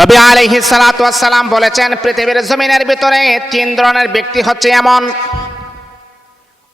নবী আলাইহি সালাম বলেছেন, পৃথিবীর জমিনের ভিতরে তিন ধরনের ব্যক্তি হচ্ছে এমন।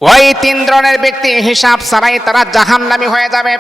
ওই তিন ধরনের ব্যক্তি হিসাব ছাড়াই তারা জাহান্নামী হয়ে যাবে।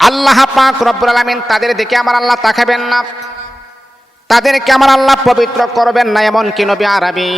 আল্লাহ পাক রব্বুল আলামিন তাদের দিকে আমার আল্লাহ তাকাবেন না। তাদেরকে আমার আল্লাহ পবিত্র করবেন না এমন কি নবী আরবি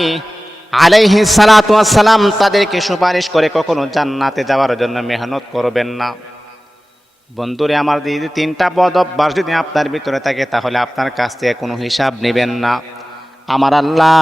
আলাইহি সালাম তাদেরকে সুপারিশ করে কখনো জান্নাতে যাওয়ার জন্য মেহনত করবেন না। বন্ধুরে আমার যদি তিনটা বদ অভ্যাস যদি আপনার ভিতরে থাকে, তাহলে আপনার কাছ থেকে কোনো হিসাব নেবেন না। আমার আল্লাহ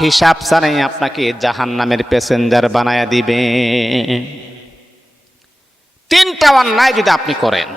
হিসাব ছাড়াই আপনাকে জাহান নামের প্যাসেঞ্জার বানায়া দিবে। তিনটা অন্যায় যদি আপনি করেন,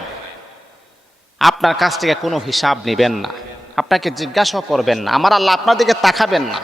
আপনার কাছ থেকে কোনো হিসাব নেবেন না। আপনাকে জিজ্ঞাসা করবেন না। আমার আল্লাহ আপনার দিকে তাকাবেন না।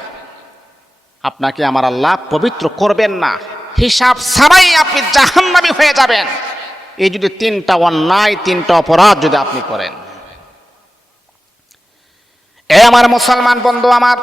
আপনাকে আমার আল্লাহ পবিত্র করবেন না। হিসাব ছাড়াই আপনি জাহান্নামী হয়ে যাবেন। এই যদি তিনটা অন্যায়, তিনটা অপরাধ যদি আপনি করেন। এ আমার মুসলমান বন্ধু আমার,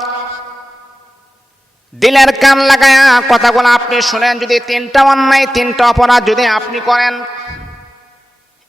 দিলের কান লাগায়া কথাগুলো আপনি শুনেন, যদি তিনটা অন্যায়, তিনটা অপরাধ যদি আপনি করেন,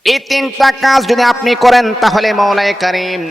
এই তিনটা কাজ যদি আপনি করেন, তাহলে মৌলাই করিম,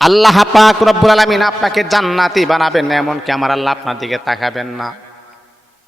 আল্লাহ পাক রব্বুল আলামিন আপনাকে জান্নাতি বানাবেন, এমনকি আমার আল্লাহ আপনার দিকে তাকাবেন না।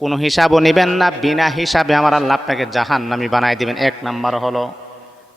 কোনো হিসাবও নেবেন না, বিনা হিসাবে আমার আল্লাহ আপনাকে জাহান নামি বানাই দিবেন। এক নাম্বার হলো,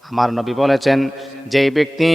আমার নবী বলেছেন যে ব্যক্তি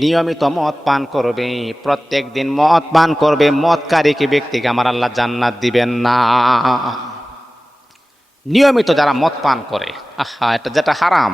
নিয়মিত মদ পান করবে, প্রত্যেক দিন মদ পান করবে মদকারীকে ব্যক্তিকে আমার আল্লাহ জান্নাত দিবেন না? নিয়মিত যারা মদ পান করে, আহা, এটা যেটা হারাম,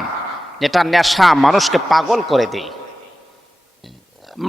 যেটা নেশা, মানুষকে পাগল করে দেয়।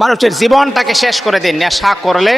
মানুষের জীবনটাকে শেষ করে দেয়। নেশা করলে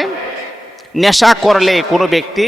নেশা করলে কোনো ব্যক্তি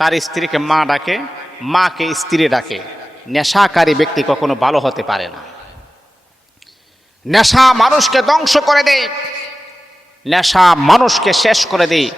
তার স্ত্রীকে মা ডাকে, মাকে স্ত্রী ডাকে। নেশাকারী ব্যক্তি কখনো ভালো হতে পারে না। নেশা মানুষকে ধ্বংস করে দেয়। নেশা মানুষকে শেষ করে দেয়।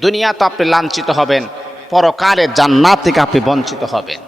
দুনিয়া তো আপনি লাঞ্ছিত হবেন, পরকালে জান্নাত থেকে আপনি বঞ্চিত হবেন।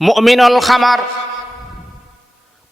মুমিনুল খামার,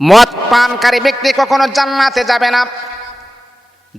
মদ পানকারী ব্যক্তি কখনো জান্নাতে যাবে না।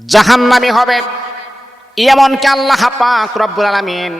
জাহান্নামি হবে। এমনকি আল্লাহ পাক রব্বুল আলামিন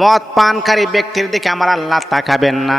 মদ পানকারী ব্যক্তির দিকে আমার আল্লাহ তাকাবেন না।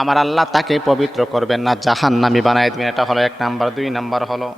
আমার আল্লাহ তাকে পবিত্র করবেন না, জাহান্নামি বানাই দেবেন। এটা হলো এক নাম্বার, দুই নাম্বার হলো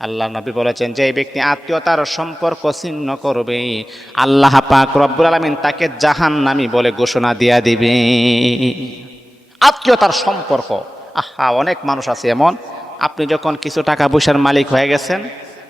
আল্লাহ নবী বলেছেন, যে ব্যক্তি আত্মীয়তার সম্পর্ক ছিন্ন করবে, আল্লাহ পাক রব্বুল আলামিন তাকে জাহান্নামি বলে ঘোষণা দিয়া দিবে। আত্মীয়তার সম্পর্ক, আহা, অনেক মানুষ আছে এমন। আপনি যখন কিছু টাকা পয়সার মালিক হয়ে গেছেন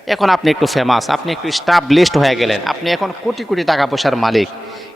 এখন আপনি একটু ফেমাস আপনি একটু স্টাবলিশড হয়ে গেলেন। আপনি এখন কোটি কোটি টাকা পয়সার মালিক।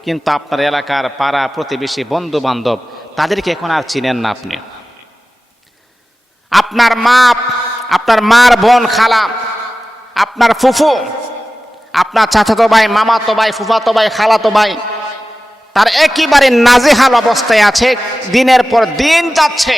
কিন্তু আপনার এলাকার পাড়া প্রতিবেশী বন্ধু বান্ধব তাদেরকে এখন আর চিনেন না আপনি। আপনার মা আপনার মার বোন খালা, আপনার ফুফু, আপনার চাচাতো ভাই মামাতো ভাই ফুফাতো ভাই খালাতো ভাই তার একেবারে নাজেহাল অবস্থায় আছে, দিনের পর দিন যাচ্ছে।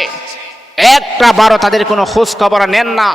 একটা বারো তাদের কোনো খোঁজ খবর নেন না।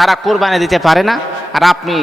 তারা কোরবানি দিতে পারে না, আর আপনি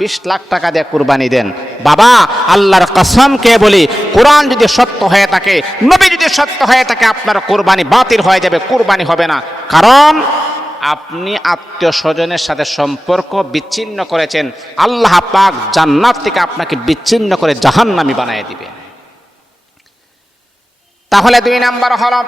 বিশ লাখ টাকা দিয়ে কোরবানি দেন। বাবা, আল্লাহর কসমকে বলি, কোরআন যদি সত্য হয়ে থাকে, নবী যদি সত্য হয়ে থাকে, আপনার কোরবানি বাতিল হয়ে যাবে, কোরবানি হবে না। কারণ আপনি আত্মীয় স্বজনের সাথে সম্পর্ক বিচ্ছিন্ন করেছেন, আল্লাহ পাক জান্নাত থেকে আপনাকে বিচ্ছিন্ন করে জাহান্নামি বানিয়ে দিবে তাহলে দুই নাম্বার হলো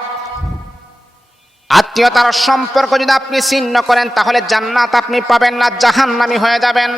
আত্মীয়তার সম্পর্ক যদি আপনি ছিন্ন করেন, তাহলে জান্নাত আপনি পাবেন না, জাহান্নামি হয়ে যাবেন।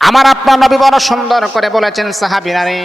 আমার আপনার নবী বড় সুন্দর করে বলেছেন সাহাবিনারে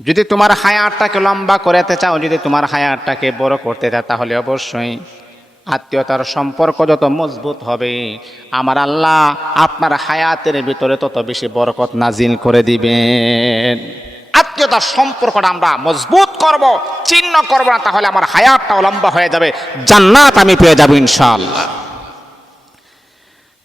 যদি তোমার হায়ারটাকে লম্বা করতে চাও, যদি তোমার হায়ারটাকে বড় করতে চাও, তাহলে অবশ্যই আত্মীয়তার সম্পর্ক যত মজবুত হবে, আমার আল্লাহ আপনার হায়াতের ভিতরে তত বেশি বরকত নাজিল করে দিবেন। আত্মীয়তার সম্পর্কটা আমরা মজবুত করব, চিহ্ন করব না, তাহলে আমার হায়াতটাও লম্বা হয়ে যাবে। জান্নাত আমি পেয়ে যাব ইনশাআল্লাহ।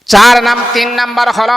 চার নাম, তিন নাম্বার হল,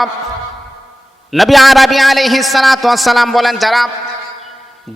নবী আরবি আলাইহিস সালাতু সালাম বলেন, যারা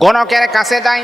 গণকের কাছে যায়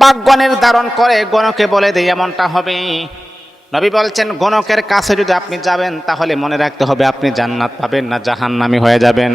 বাক্য নির্ধারণ করে, গণকে বলে দেয় এমনটা হবে। নবী বলছেন, গণকের কাছে যদি আপনি যাবেন, তাহলে মনে রাখতে হবে, আপনি জান্নাত পাবেন না, জাহান্নামি হয়ে যাবেন।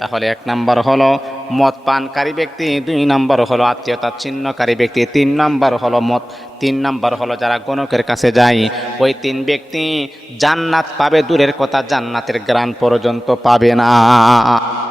তাহলে এক নাম্বার হলো মদ পানকারী ব্যক্তি, দুই নম্বর হলো আত্মীয়তা, ছিন্নকারী ব্যক্তি, তিন নম্বর হলো মদ, তিন নম্বর হলো যারা গণকের কাছে যায়। ওই তিন ব্যক্তি জান্নাত পাবে, দূরের কথা জান্নাতের গ্রাম পর্যন্ত পাবে না।